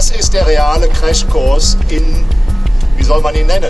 Das ist der reale Crashkurs in, wie soll man ihn nennen?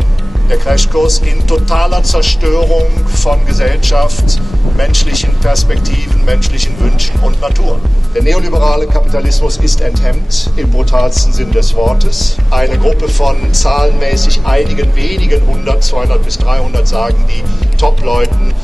Der Crashkurs in totaler Zerstörung von Gesellschaft, menschlichen Perspektiven, menschlichen Wünschen und Natur. Der neoliberale Kapitalismus ist enthemmt im brutalsten Sinn des Wortes. Eine Gruppe von zahlenmäßig einigen wenigen 100, 200 bis 300 sagen die Top-Leuten,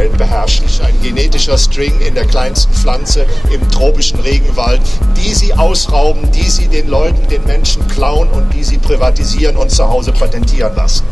die die Welt beherrschen. Ein genetischer String in der kleinsten Pflanze im tropischen Regenwald, die sie ausrauben, die sie den Leuten, den Menschen klauen und die sie privatisieren und zu Hause patentieren lassen.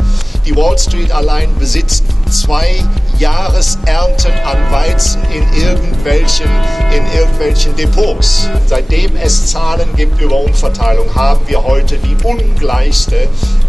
Die Wall Street allein besitzt zwei Jahresernten an Weizen in irgendwelchen, in irgendwelchen Depots. Seitdem es Zahlen gibt über Umverteilung, haben wir heute die ungleichste äh,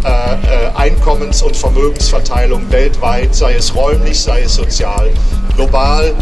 äh, Einkommens- und Vermögensverteilung weltweit, sei es räumlich, sei es sozial. Global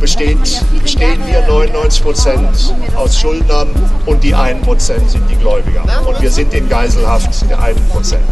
besteht, bestehen wir 99 Prozent aus Schuldnern und die 1 Prozent sind die Gläubiger. Und wir sind in Geiselhaft der 1 Prozent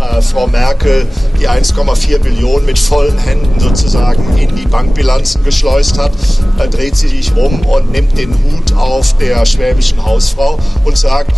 äh, Frau Merkel die 1,4 Billionen mit vollen Händen sozusagen in die Bankbilanzen geschleust hat, äh, dreht sie sich um und nimmt den Hut auf der schwäbischen Hausfrau und sagt,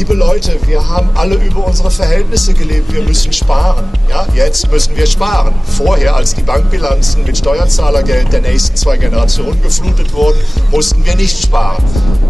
liebe Leute, wir haben alle über unsere Verhältnisse gelebt, wir müssen sparen. Ja, jetzt müssen wir sparen. Vorher, als die Bankbilanzen mit Steuerzahlergeld der nächsten zwei Generationen geflutet wurden, mussten wir nicht sparen.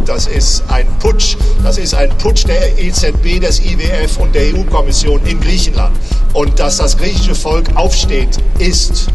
Das ist ein Putsch. Das ist ein Putsch der EZB, des IWF und der EU-Kommission in Griechenland. Und dass das griechische Volk aufsteht, ist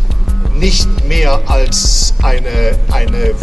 nicht mehr als eine, eine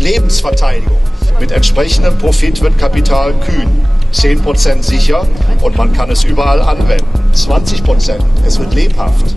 Lebensverteidigung. Mit entsprechendem Profit wird Kapital kühn. 10% sicher und man kann es überall anwenden. 20%, es wird lebhaft.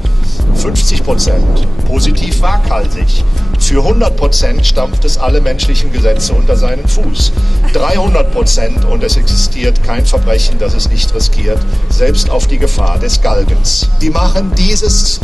50% positiv waghalsig. Für 100% stampft es alle menschlichen Gesetze unter seinen Fuß. 300% und es existiert kein Verbrechen, das es nicht riskiert, selbst auf die Gefahr des Galgens. Die machen dieses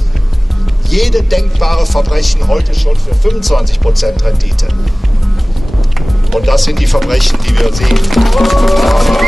jede denkbare Verbrechen heute schon für 25% Rendite. Und das sind die Verbrechen, die wir sehen.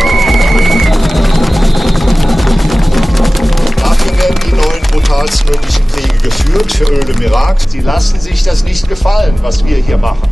Brutalstmöglichen Kriege geführt für Öl im Irak. Sie lassen sich das nicht gefallen, was wir hier machen.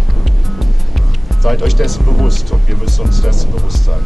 Seid euch dessen bewusst und wir müssen uns dessen bewusst sein.